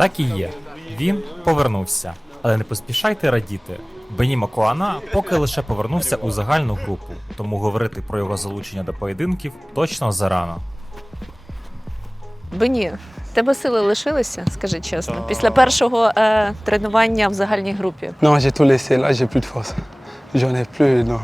Так і є. Він повернувся. Але не поспішайте радіти. Бені Макуана поки лише повернувся у загальну групу, тому говорити про його залучення до поєдинків точно зарано. Бені, в тебе сили лишилися, скажи чесно, після першого е, тренування в загальній групі. Non, j'ai tout laissé. Là, j'ai plus de force. J'en ai plus dans,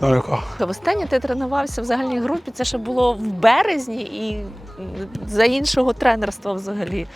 dans le corps. Востаннє ти тренувався в загальній групі, це ще було в березні і за іншого тренерства взагалі.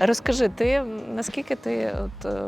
Розкажи, ти наскільки ти от, е,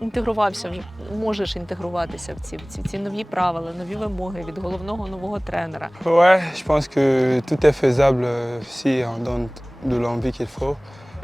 інтегрувався вже, можеш інтегруватися в ці, в ці, ці нові правила, нові вимоги від головного нового тренера? Ouais, je pense que tout est faisable euh, si on donne de l'envie qu'il faut.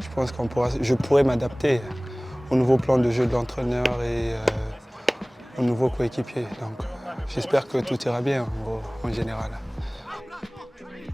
Je pense qu'on pourra, je pourrais m'adapter au nouveau plan de jeu de l'entraîneur et euh, aux nouveaux coéquipiers. Donc, euh, j'espère que tout ira bien en, gros, en général.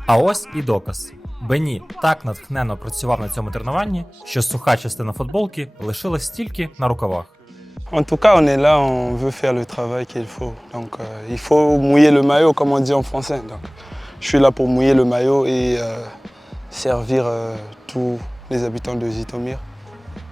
А ось і доказ. Бені так натхненно працював на цьому тренуванні, що суха частина футболки лишилась тільки на рукавах. En tout cas, on est là, on veut faire le travail qu'il faut. Donc, euh, il faut mouiller le maillot, comme on dit en français. Donc, je suis là pour mouiller le maillot et euh, servir euh, tous les habitants de Zitomir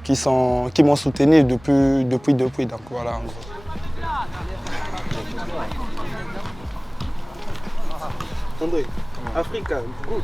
qui, sont, qui m'ont soutenu depuis, depuis, depuis. Donc, voilà, en gros. André, Africa, good.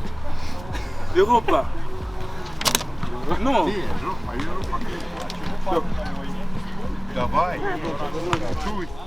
Europa. Ну. Давай.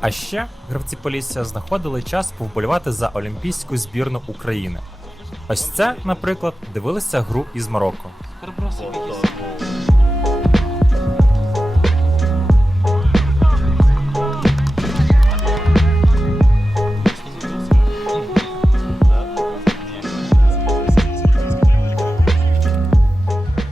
А ще гравці Полісся знаходили час повболівати за олімпійську збірну України. Ось це, наприклад, дивилися гру із Марокко.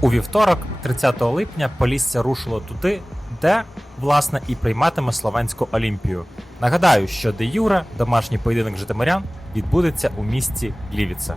У вівторок, 30 липня, Полісся рушило туди, де, власне, і прийматиме Словенську Олімпію. Нагадаю, що де Юре домашній поєдинок житомирян відбудеться у місті Лівіце.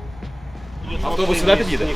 Автобус сюди підійде?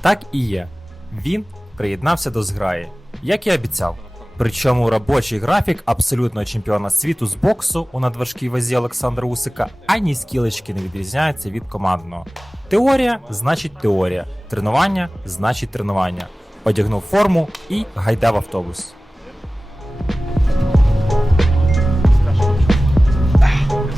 Так і є. Він приєднався до зграї, як і обіцяв. Причому робочий графік абсолютного чемпіона світу з боксу у надважкій вазі Олександра Усика ані скілечки не відрізняється від командного. Теорія значить теорія, тренування значить тренування. Одягнув форму і гайда в автобус.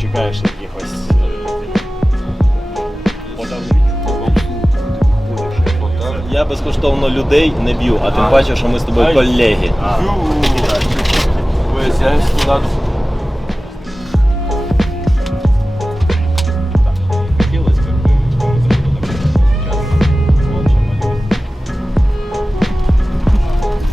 Чекаєш Я безкоштовно людей не б'ю, а тим паче, що ми з тобою колеги.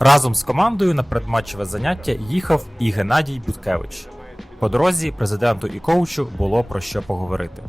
Разом з командою на предматчеве заняття їхав і Геннадій Буткевич. По дорозі президенту і коучу було про що поговорити.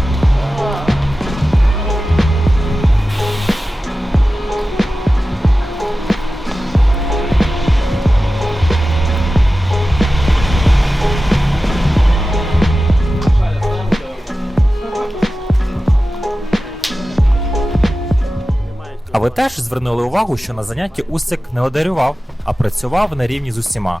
А ви теж звернули увагу, що на занятті Усик не одарював, а працював на рівні з усіма.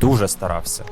Дуже старався.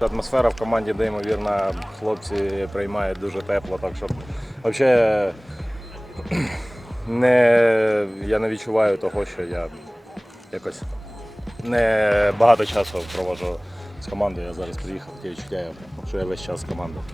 Атмосфера в команді неймовірна, хлопці приймають дуже тепло, так що взагалі не, я не відчуваю того, що я якось не багато часу проводжу з командою. Я зараз приїхав, таке відчуття, що я весь час з командою.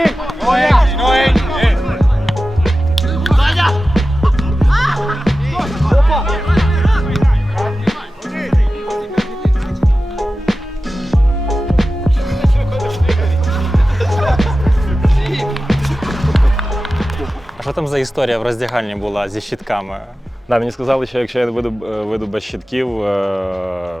За історія в роздягальні була зі щитками? Да, мені сказали, що якщо я вийду, е, вийду без щитків, е,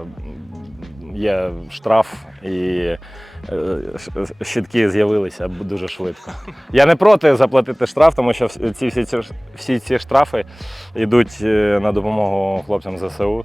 є штраф і е, щитки з'явилися дуже швидко. Я не проти заплатити штраф, тому що ці всі, ці, всі ці штрафи йдуть на допомогу хлопцям ЗСУ.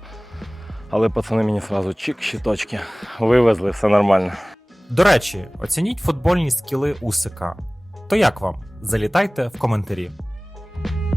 Але пацани мені одразу чик, щиточки. Вивезли, все нормально. До речі, оцініть футбольні скіли Усика. То як вам? Залітайте в коментарі. thank you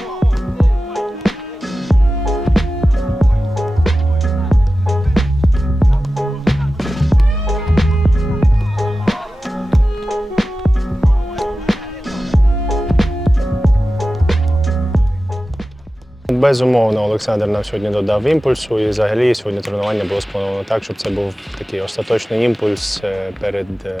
Безумовно, Олександр нам сьогодні додав імпульсу, і взагалі сьогодні тренування було сплановано так, щоб це був такий остаточний імпульс е, перед е,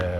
е,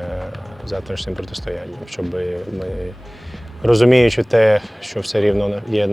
завтрашнім протистоянням, щоб ми, розуміючи те, що все рівно є,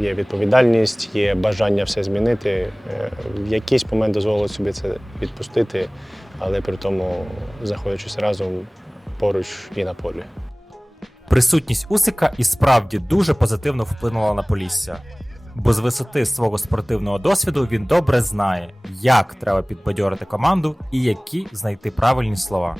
є відповідальність, є бажання все змінити, в якийсь момент дозволити собі це відпустити, але при тому знаходячись разом поруч і на полі. Присутність Усика і справді дуже позитивно вплинула на Полісся. Бо з висоти свого спортивного досвіду він добре знає, як треба підбадьорити команду і які знайти правильні слова.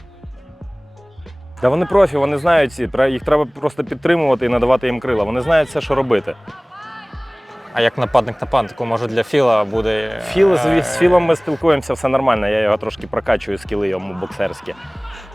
Та вони профі, вони знають ці, їх треба просто підтримувати і надавати їм крила. Вони знають все, що робити. А як нападник нападнику, може для Філа буде. Філ, з, е, з Філом ми спілкуємося, все нормально. Я його трошки прокачую, скіли йому боксерські.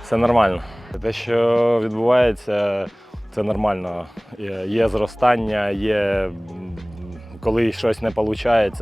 Все нормально. Те, що відбувається, це нормально. Є, зростання, є коли щось не виходить.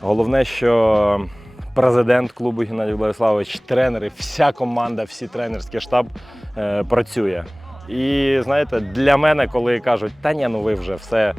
Головне, що президент клубу Геннадій Владиславович, тренери, вся команда, всі тренерський штаб е, працює. І знаєте, для мене, коли кажуть, та ні, ну ви вже все,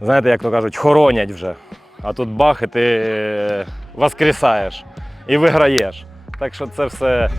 знаєте, як то кажуть, хоронять вже. А тут бах, і ти е, воскресаєш і виграєш. Так що це все.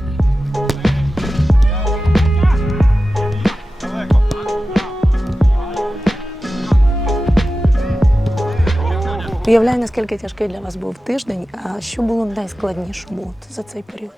Уявляю, наскільки тяжкий для вас був тиждень. А що було найскладнішому за цей період?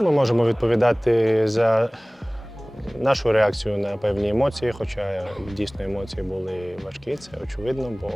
Ми можемо відповідати за нашу реакцію на певні емоції, хоча дійсно емоції були важкі, це очевидно, бо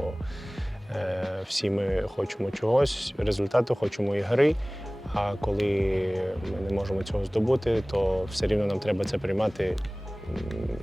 е, всі ми хочемо чогось, результату, хочемо ігри. А коли ми не можемо цього здобути, то все рівно нам треба це приймати.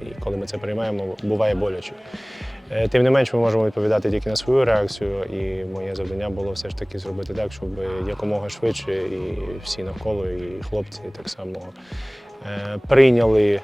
І коли ми це приймаємо, буває боляче. Е, Тим не менш, ми можемо відповідати тільки на свою реакцію, і моє завдання було все ж таки зробити так, щоб якомога швидше і всі навколо, і хлопці так само е, прийняли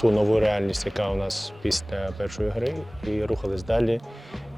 ту нову реальність, яка у нас після першої гри, і рухались далі.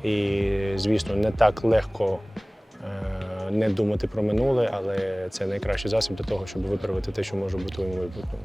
І, звісно, не так легко е, не думати про минуле, але це найкращий засіб для того, щоб виправити те, що може бути у майбутньому.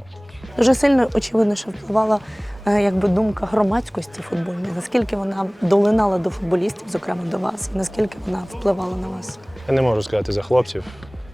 Дуже сильно очевидно, що впливала е, якби думка громадськості футбольної. Наскільки вона долинала до футболістів, зокрема до вас, і наскільки вона впливала на вас? Я не можу сказати за хлопців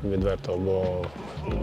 відверто, бо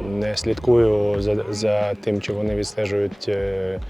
не слідкую за, за тим, чи вони відстежують е,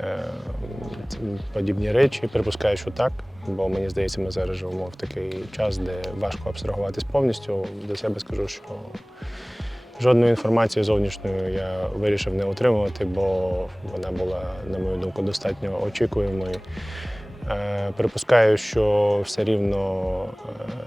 е, подібні речі. Припускаю, що так, бо мені здається, ми зараз живемо в такий час, де важко абстрагуватись повністю. До себе скажу, що жодної інформації зовнішньої я вирішив не отримувати, бо вона була, на мою думку, достатньо очікуємою. Е, Припускаю, що все рівно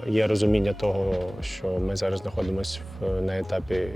е, є розуміння того, що ми зараз знаходимося на етапі е,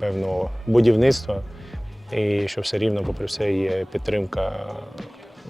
певного будівництва, і що все рівно, попри все, є підтримка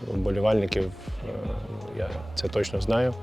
вболівальників. Я це точно знаю.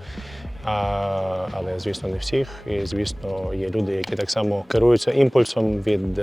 А, але, звісно, не всіх. І, звісно, є люди, які так само керуються імпульсом від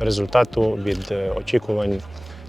результату, від очікувань.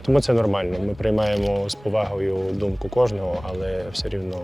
Тому це нормально. Ми приймаємо з повагою думку кожного, але все рівно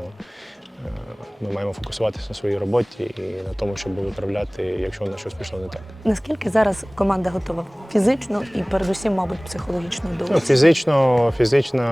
ми маємо фокусуватися на своїй роботі і на тому, щоб виправляти, якщо на щось пішло не так. Наскільки зараз команда готова фізично і передусім, мабуть, психологічно до Ну, фізично, фізична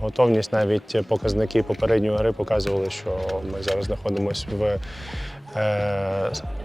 готовність, навіть показники попередньої гри показували, що ми зараз знаходимося в е,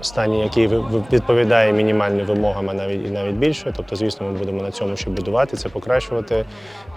стані, який відповідає мінімальним вимогам, а навіть і навіть більше. Тобто, звісно, ми будемо на цьому ще будувати, це покращувати.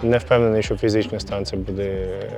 Не впевнений, що фізичний стан це буде е,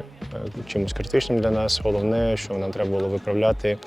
чимось критичним для нас. Головне, що нам треба було виправляти.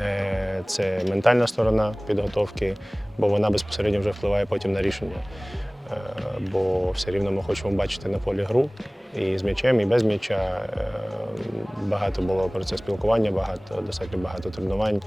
е, Це ментальна сторона підготовки, бо вона безпосередньо вже впливає потім на рішення. Е, бо все рівно ми хочемо бачити на полі гру і з м'ячем, і без м'яча. Е, Багато було про це спілкування, багато, достатньо багато тренувань,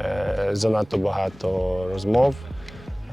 е, занадто багато розмов.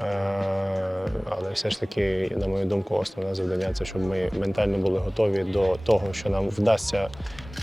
Е, Але все ж таки, на мою думку, основне завдання це щоб ми ментально були готові до того, що нам вдасться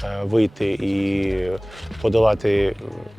е, вийти і подолати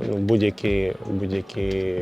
ну, будь-які, будь-які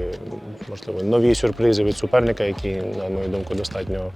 можливо нові сюрпризи від суперника, який, на мою думку, достатньо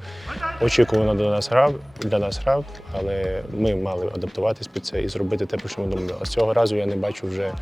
очікувано до нас грав для нас грав, але ми мали адаптуватись під це і зробити те, про що ми думали. А з цього разу я не бачу вже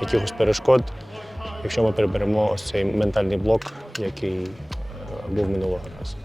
якихось перешкод, якщо ми приберемо ось цей ментальний блок, який був минулого разу.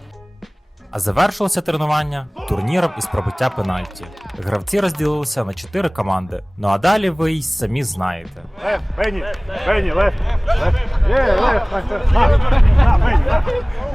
А завершилося тренування турніром із пробиття пенальті. Гравці розділилися на чотири команди. Ну а далі ви й самі знаєте. Лев, Бенні, Бенні, Лев, Лев. Є, Лев, на, на, на, на.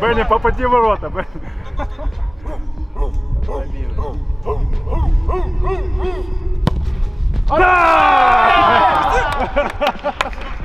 Бенні, попади в ворота, Бенні.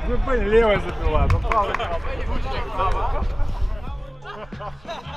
Ну, Бенні, левой забила, ну, правда.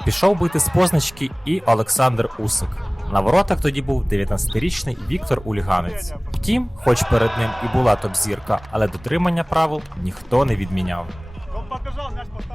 Пішов бити з позначки і Олександр Усик. На воротах тоді був 19-річний Віктор Ульганець. Втім, хоч перед ним і була топ-зірка, але дотримання правил ніхто не відміняв.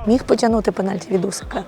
міг потягнути пенальті від Усика.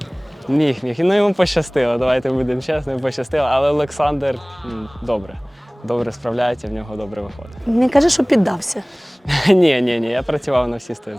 Міг, міг. Ну йому пощастило, давайте будемо чесними, пощастило. Але Олександр добре. Добре справляється, в нього добре виходить. Не каже, що піддався. ні, ні, ні, я працював на всі 100%.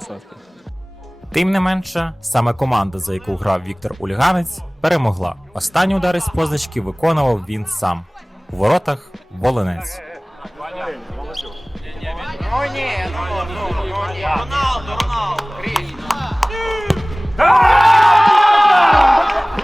Тим не менше, саме команда, за яку грав Віктор Ульганець, перемогла. Останні удари з позначки виконував він сам. У воротах Волинець.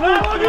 Non,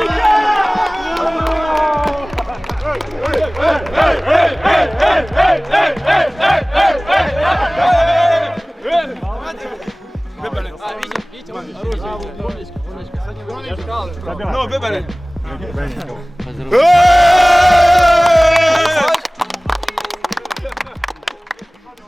bébé.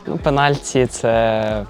Ну, пенальті це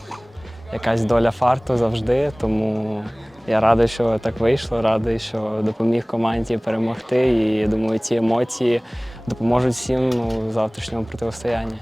якась доля фарту завжди, тому я радий, що так вийшло, радий, що допоміг команді перемогти. І я думаю, ці емоції допоможуть всім ну, в завтрашньому протистоянні.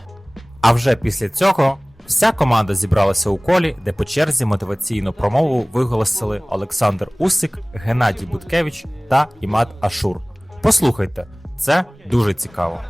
А вже після цього вся команда зібралася у колі, де по черзі мотиваційну промову виголосили Олександр Усик, Геннадій Буткевич та Імад Ашур. Послухайте, це дуже цікаво.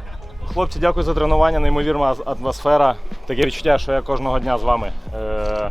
Хлопці, дякую за тренування, неймовірна атмосфера. Таке відчуття, що я кожного дня з вами. Е,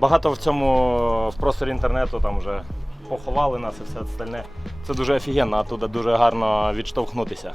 багато в цьому в просторі інтернету там вже поховали нас і все остальне. Це дуже офігенно, а туди дуже гарно відштовхнутися.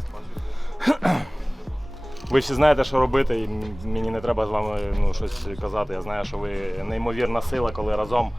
Ви всі знаєте, що робити, і мені не треба з вами ну, щось казати. Я знаю, що ви неймовірна сила, коли разом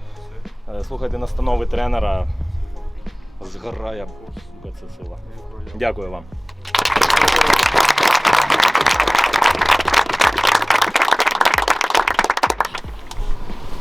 е, слухайте настанови тренера. Згорає це сила. Дякую вам.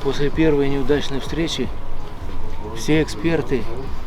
После первой неудачной встречи все эксперты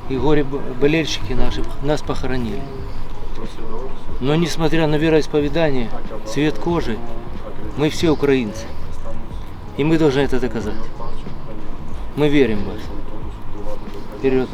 и горе-болельщики наши нас похоронили. Но несмотря на вероисповедание, цвет кожи, мы все украинцы. И мы должны это доказать. Мы верим в вас. Вперед!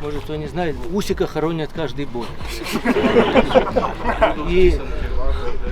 Может, кто не знает, Усика хоронят каждый бой. И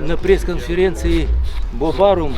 на пресс-конференции Бобарум,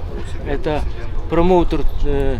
это промоутер э,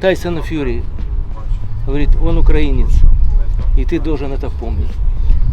Тайсона Фьюри, говорит, он украинец, и ты должен это помнить.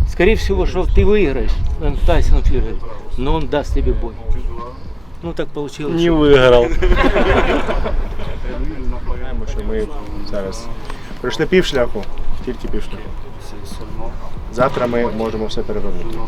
Скорее всего, что ты выиграешь, э, Тайсон Фьюри, говорит, но он даст тебе бой. Ну так получилось. что- виграв. Знаємо, що ми зараз пройшли півшляху, тільки півшляху. Завтра ми можемо все перевернути.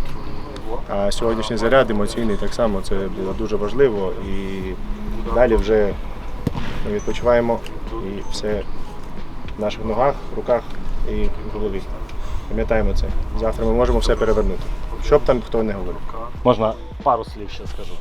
А сьогоднішній заряд емоційний так само це було дуже важливо. І далі вже ми відпочиваємо і все в наших ногах, руках і в голові. Пам'ятаємо це. Завтра ми можемо все перевернути. Що б там хто не говорив. Можна пару слів ще скажу.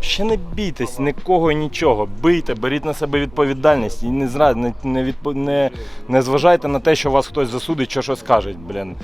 Ще не бійтесь нікого і нічого. Бийте, беріть на себе відповідальність і не зра... не, не, не, не зважайте на те, що вас хтось засудить, що щось скаже. Блін.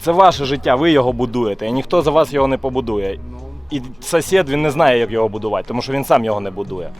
Це ваше життя, ви його будуєте, і ніхто за вас його не побудує. І сусід він не знає, як його будувати, тому що він сам його не будує.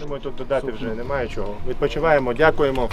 Думаю, тут додати вже немає чого. Відпочиваємо, дякуємо.